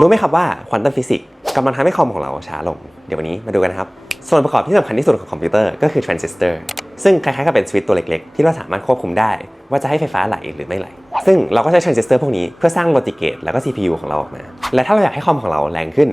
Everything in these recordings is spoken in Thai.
รู้ไหมครับว่าควอนตัมฟิสิกส์กำลังทำให้คอมของเราช้าลง เดี๋ยววันนี้มาดูกันนะครับ ส่วนประกอบที่สำคัญที่สุดของคอมพิวเตอร์ก็คือทรานซิสเตอร์ซึ่งคล้ายๆกับเป็นสวิตช์ตัวเล็กๆ ที่เราสามารถควบคุมได้ ว่าจะให้ไฟฟ้าไหลหรือไม่ไหล ซึ่งเราก็ใช้ทรานซิสเตอร์พวกนี้เพื่อสร้างโลจิกเกตแล้วก็ CPU ของเราออกมา และถ้าเราอยากให้คอมของเราแรงขึ้น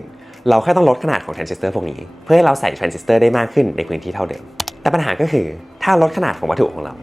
เราแค่ต้องลดขนาดของทรานซิสเตอร์พวกนี้ เพื่อให้เราใส่ทรานซิสเตอร์ได้มากขึ้นในพื้นที่เท่าเดิม แต่ปัญหาก็คือถ้าลดขนาดของวัตถุของเรา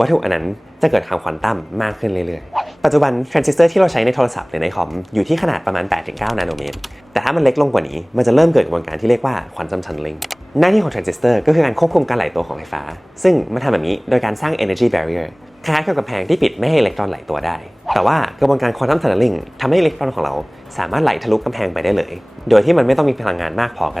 วัตถุอันนั้นจะเกิดทางควอนตัมมากขึ้นเรื่อยๆ ปัจจุบันทรานซิสเตอร์ที่เราใช้ในโทรศัพท์หรือในคอมอยู่ที่ขนาดประมาณ 8-9 นาโนเมตร แต่ถ้ามันเล็กลงกว่านี้ มันจะเริ่มเกิดกระบวนการที่เรียกว่าควอนตัมชันลิงหน้าที่ของทรานซิสเตอร์ก็คือการควบคุมการไหลตัวของไฟฟ้า ซึ่งมันทำแบบนี้โดยการสร้าง energy barrier คล้ายกับกำแพงที่ปิดไม่ให้อิเล็กตรอนไหลตัวได้ แต่ว่ากระบวนการควอนตัมชันลิงทำให้อิเล็กตรอนของเราสามารถไหลทะลุกำแพงไปได้เลย โดยที่มันไม่ต้องมีพลังงานมากพอก็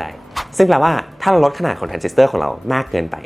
ได้ ซึ่งแปลว่าถ้าเราลดขนาดของทรานซิสเตอร์ของเรามากเกินไป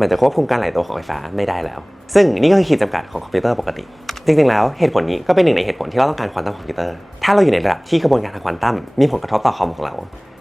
มันจะควบคุมการไหลตัวของไฟฟ้าไม่ได้แล้ว ซึ่งนี่ก็คือขีดจำกัดของคอมพิวเตอร์ปกติ จริงๆแล้วเหตุผลนี้ก็เป็นหนึ่งในเหตุผลที่เราต้องการควอนตัมคอมพิวเตอร์ถ้าเราอยู่ในระดับที่กระบวนการทางควอนตัมมีผลกระทบต่อคอมของเรา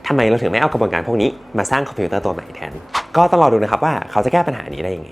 ทำไมเราถึงไม่เอากระบวนการพวกนี้มาสร้างคอมพิวเตอร์ตัวใหม่แทน ก็ต้องรอดูนะครับว่าเขาจะแก้ปัญหานี้ได้ยังไง